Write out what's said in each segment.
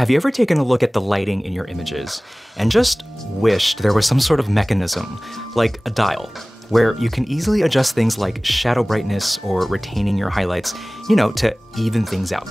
Have you ever taken a look at the lighting in your images and just wished there was some sort of mechanism, like a dial, where you can easily adjust things like shadow brightness or retaining your highlights, you know, to even things out?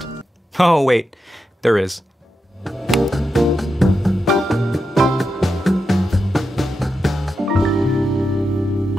Oh, wait, there is.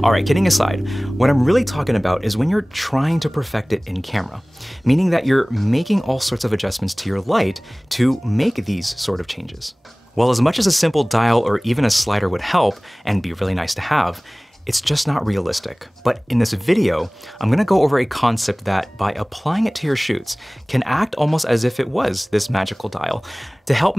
All right, kidding aside, what I'm really talking about is when you're trying to perfect it in camera, meaning that you're making all sorts of adjustments to your light to make these sort of changes. Well, as much as a simple dial or even a slider would help and be really nice to have, it's just not realistic. But in this video, I'm gonna go over a concept that, by applying it to your shoots, can act almost as if it was this magical dial to help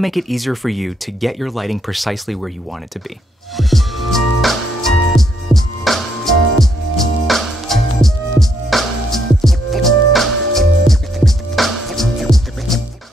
make it easier for you to get your lighting precisely where you want it to be.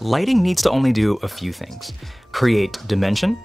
Lighting needs to only do a few things. Create dimension,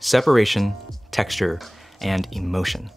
separation, texture, and emotion.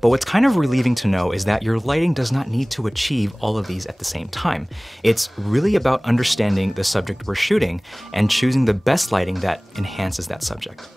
But what's kind of relieving to know is that your lighting does not need to achieve all of these at the same time. It's really about understanding the subject we're shooting and choosing the best lighting that enhances that subject.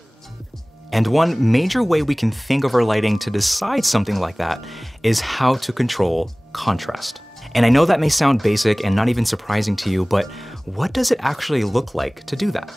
And one major way we can think of our lighting to decide something like that is how to control contrast. And I know that may sound basic and not even surprising to you, but what does it actually look like to do that?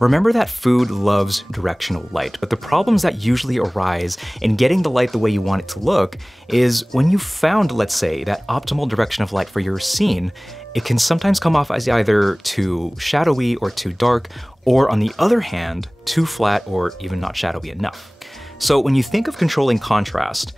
Remember that food loves directional light, but the problems that usually arise in getting the light the way you want it to look is when you found, let's say, that optimal direction of light for your scene, it can sometimes come off as either too shadowy or too dark, or on the other hand, too flat or even not shadowy enough. So when you think of controlling contrast,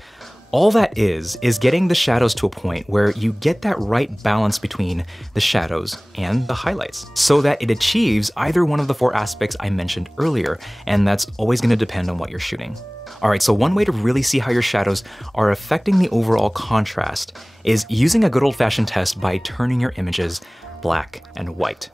all that is, is getting the shadows to a point where you get that right balance between the shadows and the highlights so that it achieves either one of the four aspects I mentioned earlier, and that's always gonna depend on what you're shooting. All right, so one way to really see how your shadows are affecting the overall contrast is using a good old fashioned test by turning your images black and white.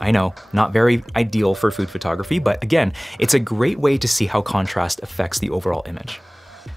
I know, not very ideal for food photography, but again, it's a great way to see how contrast affects the overall image.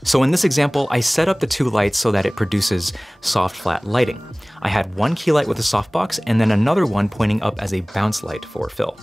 So in this example, I set up the two lights so that it produces soft flat lighting. I had one key light with a softbox and then another one pointing up as a bounce light for fill.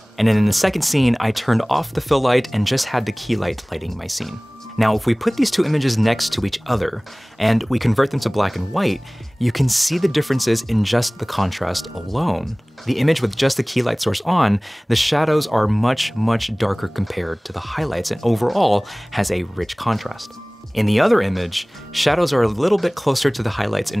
And then in the second scene, I turned off the fill light and just had the key light lighting my scene. Now, if we put these two images next to each other and we convert them to black and white, you can see the differences in just the contrast alone. The image with just the key light source on, the shadows are much, much darker compared to the highlights and overall has a rich contrast. In the other image, shadows are a little bit closer to the highlights in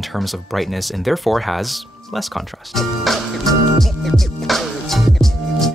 terms of brightness and therefore has less contrast.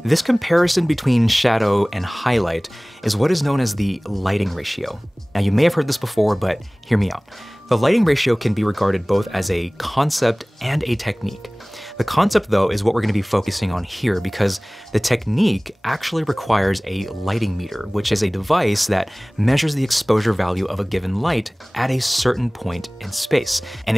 This comparison between shadow and highlight is what is known as the lighting ratio. Now you may have heard this before, but hear me out. The lighting ratio can be regarded both as a concept and a technique. The concept though is what we're gonna be focusing on here because the technique actually requires a lighting meter, which is a device that measures the exposure value of a given light at a certain point in space. And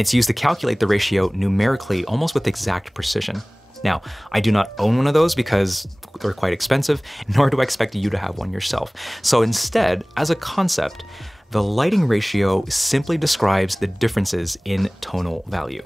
it's used to calculate the ratio numerically almost with exact precision. Now, I do not own one of those because they're quite expensive, nor do I expect you to have one yourself. So instead, as a concept, the lighting ratio simply describes the differences in tonal value.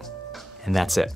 And that's it.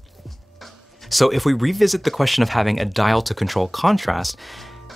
So if we revisit the question of having a dial to control contrast,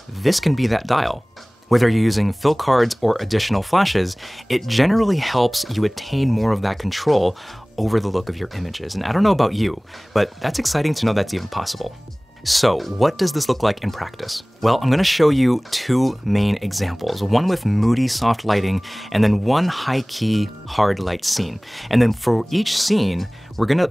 this can be that dial. Whether you're using fill cards or additional flashes, it generally helps you attain more of that control over the look of your images. And I don't know about you, but that's exciting to know that's even possible. So what does this look like in practice? Well, I'm gonna show you two main examples, one with moody soft lighting and then one high key hard light scene. And then for each scene, we're gonna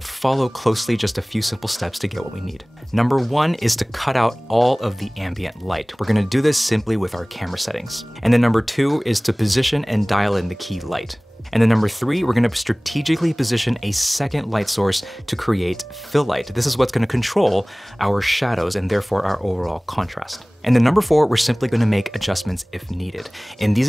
follow closely just a few simple steps to get what we need. Number one is to cut out all of the ambient light. We're gonna do this simply with our camera settings. And then number two is to position and dial in the key light. And then number three, we're gonna strategically position a second light source to create fill light. This is what's gonna control our shadows and therefore our overall contrast. And then number four, we're simply gonna make adjustments if needed. In these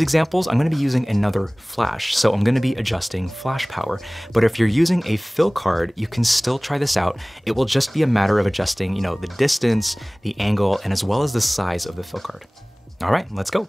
examples, I'm gonna be using another flash, so I'm gonna be adjusting flash power. But if you're using a fill card, you can still try this out. It will just be a matter of adjusting, you know, the distance, the angle, and as well as the size of the fill card. All right, let's go.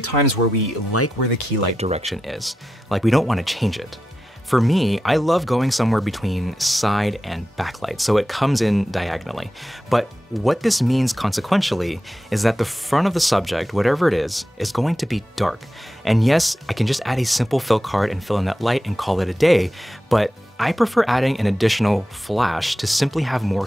Times where we like where the key light direction is. Like we don't want to change it. For me, I love going somewhere between side and backlight, so it comes in diagonally. But what this means consequentially is that the front of the subject, whatever it is, is going to be dark. And yes, I can just add a simple fill card and fill in that light and call it a day, but I prefer adding an additional flash to simply have more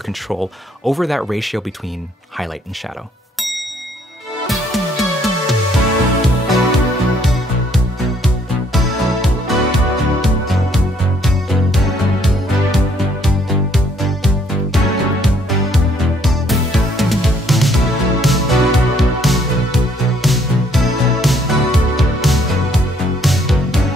control over that ratio between highlight and shadow.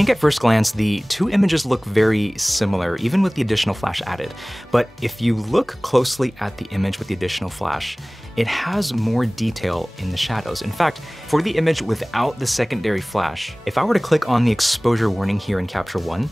Think at first glance, the two images look very similar, even with the additional flash added. But if you look closely at the image with the additional flash, it has more detail in the shadows. In fact, for the image without the secondary flash, if I were to click on the exposure warning here in Capture One,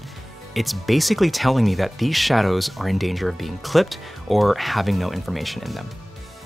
it's basically telling me that these shadows are in danger of being clipped or having no information in them.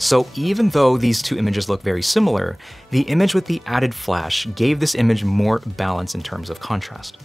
So even though these two images look very similar, the image with the added flash gave this image more balance in terms of contrast.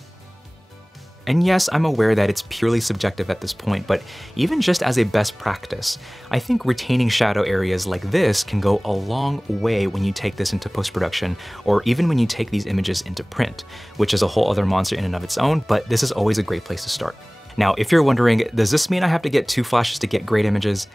And yes, I'm aware that it's purely subjective at this point, but even just as a best practice, I think retaining shadow areas like this can go a long way when you take this into post-production, or even when you take these images into print, which is a whole other monster in and of its own, but this is always a great place to start. Now, if you're wondering, does this mean I have to get two flashes to get great images?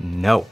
No.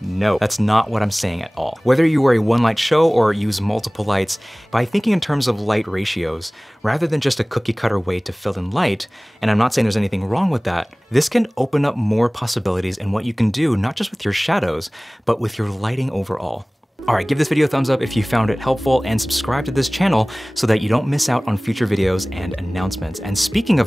No, that's not what I'm saying at all. Whether you are a one light show or use multiple lights, by thinking in terms of light ratios, rather than just a cookie cutter way to fill in light, and I'm not saying there's anything wrong with that, this can open up more possibilities in what you can do, not just with your shadows, but with your lighting overall. Alright, give this video a thumbs up if you found it helpful and subscribe to this channel so that you don't miss out on future videos and announcements. And speaking of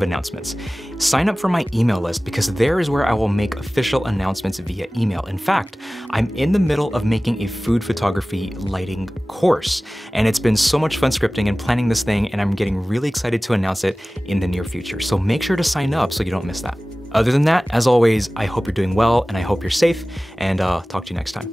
announcements, sign up for my email list because there is where I will make official announcements via email. In fact, I'm in the middle of making a food photography lighting course, and it's been so much fun scripting and planning this thing, and I'm getting really excited to announce it in the near future. So make sure to sign up so you don't miss that. Other than that, as always, I hope you're doing well and I hope you're safe, and uh, talk to you next time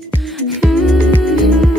you.